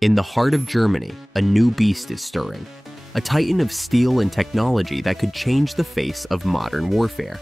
In the heart of Germany, a new beast is stirring. A titan of steel and technology that could change the face of modern warfare.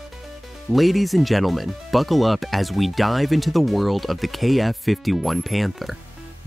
Ladies and gentlemen, buckle up as we dive into the world of the KF 51 Panther,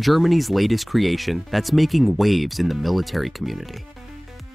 Germany's latest creation that's making waves in the military community.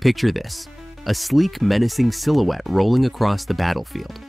Picture this a sleek, menacing silhouette rolling across the battlefield.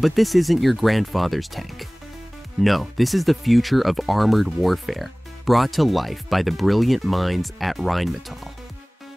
But this isn't your grandfather's tank. No, this is the future of armored warfare, brought to life by the brilliant minds at Rheinmetall.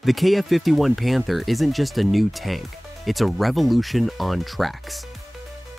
The KF-51 Panther isn't just a new tank, it's a revolution on tracks.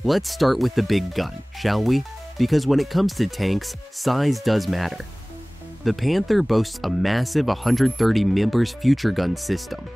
Let's start with the big gun, shall we? Because when it comes to tanks, size does matter. The Panther boasts a massive 130 members future gun system.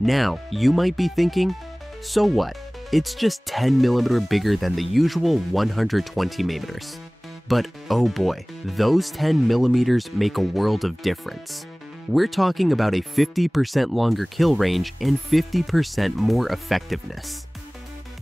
Now, you might be thinking, so what? It's just 10mm bigger than the usual 120mm. But oh boy, those 10 millimeters make a world of difference. We're talking about a 50% longer kill range and 50% more effectiveness.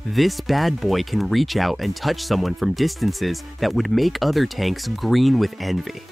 This bad boy can reach out and touch someone from distances that would make other tanks green with envy.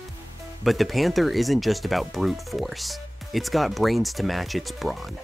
But the Panther isn't just about brute force, it's got brains to match its brawn.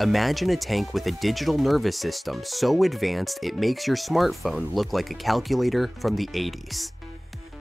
Imagine a tank with a digital nervous system so advanced it makes your smartphone look like a calculator from the 80s.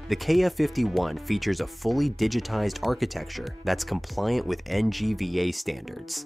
The KF-51 features a fully digitized architecture that's compliant with NGVA standards.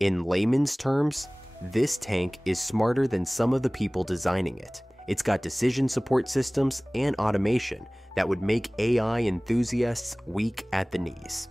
In layman's terms, this tank is smarter than some of the people designing it. It's got decision support systems and automation that would make AI enthusiasts weak at the knees.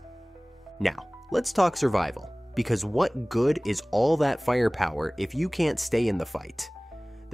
Now, let's talk survival, because what good is all that firepower if you can't stay in the fight?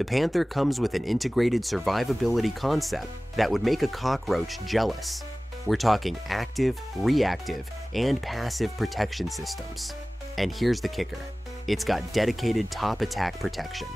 The Panther comes with an integrated survivability concept that would make a cockroach jealous. We're talking active, reactive, and passive protection systems. And here's the kicker. It's got dedicated top attack protection.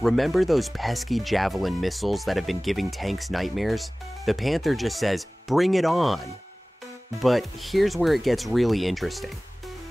Remember those pesky Javelin missiles that have been giving tanks nightmares? The Panther just says, bring it on. But here's where it gets really interesting.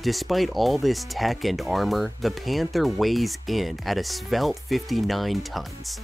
Despite all this tech and armor, the Panther weighs in at a svelte 59 tons.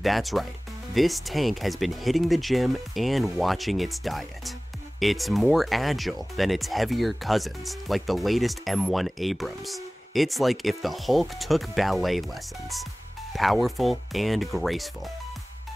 That's right, this tank has been hitting the gym and watching its diet. It's more agile than its heavier cousins, like the latest M1 Abrams. It's like if the Hulk took ballet lessons. Powerful and graceful.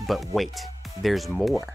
But wait, there's more.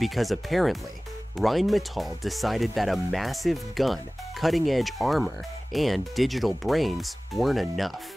Because apparently, Rheinmetall decided that a massive gun, cutting edge armor, and digital brains weren't enough.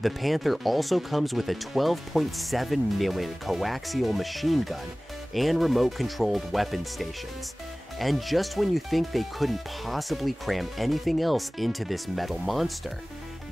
The Panther also comes with a 12.7mm coaxial machine gun and remote controlled weapon stations. And just when you think they couldn't possibly cram anything else into this metal monster,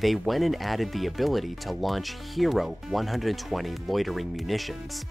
they went and added the ability to launch Hero 120 loitering munitions.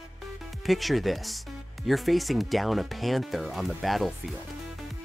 Picture this you're facing down a panther on the battlefield.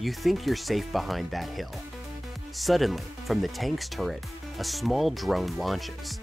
You think you're safe behind that hill. Suddenly, from the tank's turret, a small drone launches.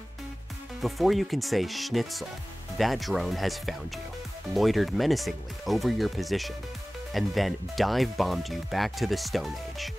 Before you can say schnitzel, that drone has found you, loitered menacingly over your position, and then dive bombed you back to the Stone Age.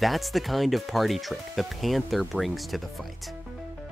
That's the kind of party trick the Panther brings to the fight.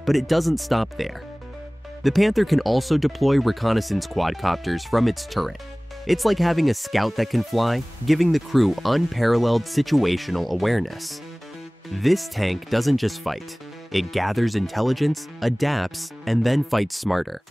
But it doesn't stop there. The Panther can also deploy reconnaissance quadcopters from its turret, it's like having a scout that can fly, giving the crew unparalleled situational awareness. This tank doesn't just fight, it gathers intelligence, adapts, and then fights smarter.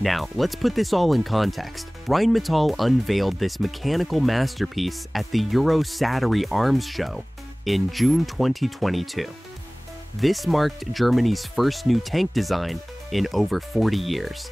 Now, let's put this all in context. Rheinmetall unveiled this mechanical masterpiece at the Eurosatory Arms Show in June 2022. This marked Germany's first new tank design in over 40 years.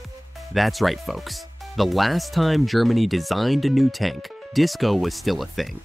That's right, folks. The last time Germany designed a new tank, disco was still a thing.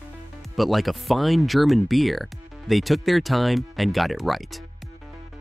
But like a fine German beer, they took their time and got it right.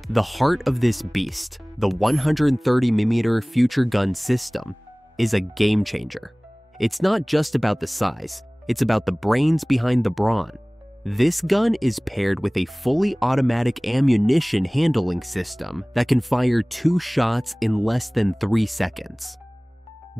The heart of this beast, the 130mm future gun system, is a game changer. It's not just about the size, it's about the brains behind the brawn. This gun is paired with a fully automatic ammunition handling system that can fire two shots in less than 3 seconds.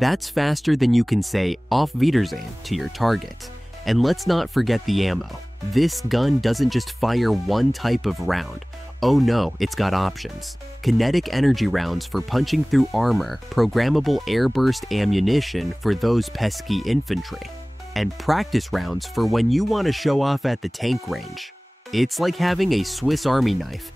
That's faster than you can say Auf Wiedersehen to your target. And let's not forget the ammo. This gun doesn't just fire one type of round. Oh no, it's got options. Kinetic energy rounds for punching through armor, programmable airburst ammunition for those pesky infantry. and practice rounds for when you want to show off at the tank range. It's like having a Swiss Army knife,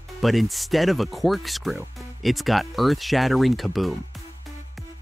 but instead of a corkscrew, it's got earth-shattering kaboom.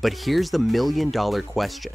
But here's the million dollar question.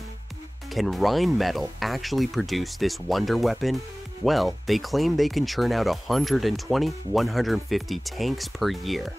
Can Rheinmetall actually produce this wonder weapon? Well, they claim they can churn out 120-150 tanks per year.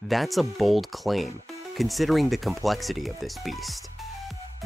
That's a bold claim, considering the complexity of this beast.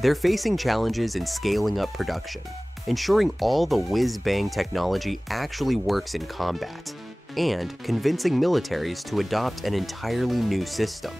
They're facing challenges in scaling up production, ensuring all the whiz-bang technology actually works in combat, and convincing militaries to adopt an entirely new system.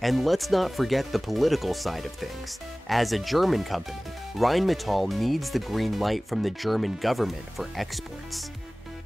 And let's not forget the political side of things. As a German company, Rheinmetall needs the green light from the German government for exports.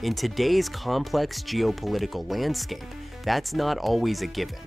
In today's complex geopolitical landscape, that's not always a given,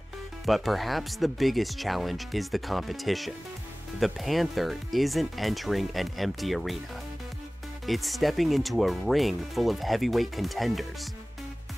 but perhaps the biggest challenge is the competition the Panther isn't entering an empty arena. It's stepping into a ring full of heavyweight contenders.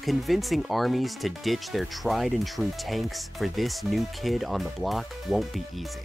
Convincing armies to ditch their tried and true tanks for this new kid on the block won't be easy.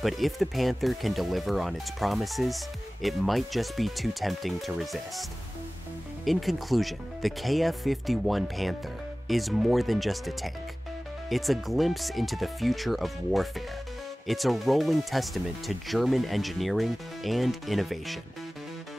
But if the Panther can deliver on its promises, it might just be too tempting to resist. In conclusion, the KF-51 Panther is more than just a tank. It's a glimpse into the future of warfare it's a rolling testament to German engineering and innovation.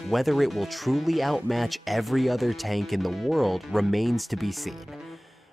Whether it will truly outmatch every other tank in the world remains to be seen.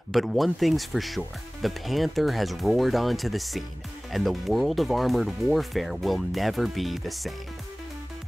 But one thing's for sure, the Panther has roared onto the scene, and the world of armored warfare will never be the same.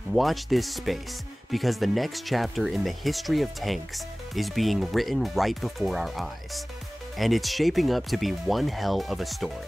Watch this space, because the next chapter in the history of tanks is being written right before our eyes, and it's shaping up to be one hell of a story.